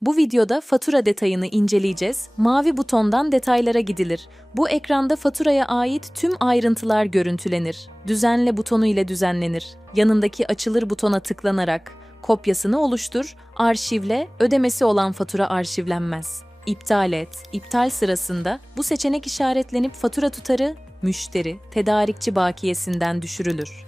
Bu videoda fatura detayını inceleyeceğiz. Mavi butondan detaylara gidilir. Bu ekranda faturaya ait tüm ayrıntılar görüntülenir. Düzenle butonu ile düzenlenir. Yanındaki açılır butona tıklanarak kopyasını oluştur, arşivle, ödemesi olan fatura arşivlenmez. İptal et. İptal sırasında bu seçenek işaretlenip fatura tutarı müşteri, tedarikçi bakiyesinden düşürülür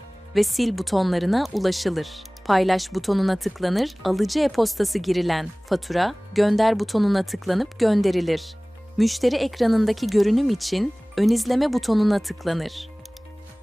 ve sil butonlarına ulaşılır. Paylaş butonuna tıklanır, alıcı e-postası girilen fatura, gönder butonuna tıklanıp gönderilir. Müşteri ekranındaki görünüm için ön izleme butonuna tıklanır.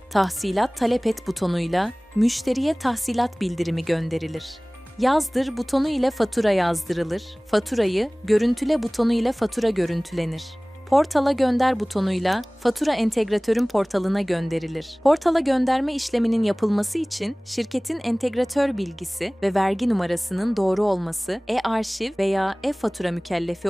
Tahsilat talep et butonuyla müşteriye tahsilat bildirimi gönderilir. Yazdır butonu ile fatura yazdırılır. Faturayı görüntüle butonu ile fatura görüntülenir. Portala gönder butonuyla fatura entegratörün portalına gönderilir. Portala gönderme işleminin yapılması için şirketin entegratör bilgisi ve vergi numarasının doğru olması, e-arşiv veya e-fatura mükellefi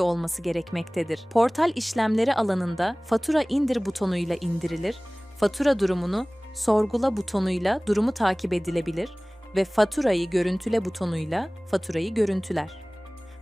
olması gerekmektedir. Portal işlemleri alanında fatura indir butonuyla indirilir. Fatura durumunu sorgula butonuyla durumu takip edilebilir ve faturayı görüntüle butonuyla faturayı görüntüler.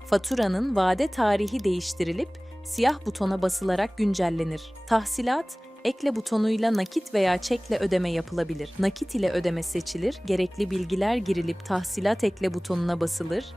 Faturanın vade tarihi değiştirilip siyah butona basılarak güncellenir. Tahsilat, ekle butonuyla nakit veya çekle ödeme yapılabilir. Nakit ile ödeme seçilir, gerekli bilgiler girilip tahsilat ekle butonuna basılır.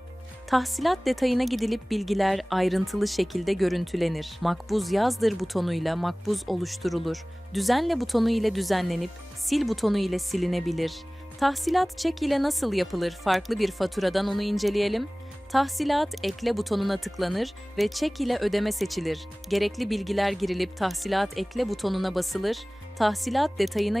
Tahsilat detayına gidilip bilgiler ayrıntılı şekilde görüntülenir. Makbuz yazdır butonuyla makbuz oluşturulur. Düzenle butonu ile düzenlenip sil butonu ile silinebilir. Tahsilat çek ile nasıl yapılır? Farklı bir faturadan onu inceleyelim. Tahsilat ekle butonuna tıklanır ve çek ile ödeme seçilir. Gerekli bilgiler girilip tahsilat ekle butonuna basılır. Tahsilat detayına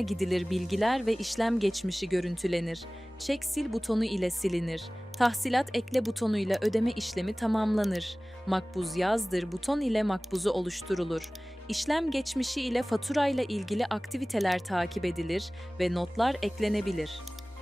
gidilir bilgiler ve işlem geçmişi görüntülenir. Çek sil butonu ile silinir. Tahsilat ekle butonu ile ödeme işlemi tamamlanır. Makbuz yazdır buton ile makbuzu oluşturulur. İşlem geçmişi ile fatura ile ilgili aktiviteler takip edilir ve notlar eklenebilir.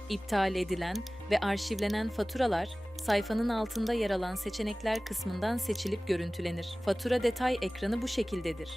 İptal edilen ve arşivlenen faturalar sayfanın altında yer alan seçenekler kısmından seçilip görüntülenir. Fatura detay ekranı bu şekildedir.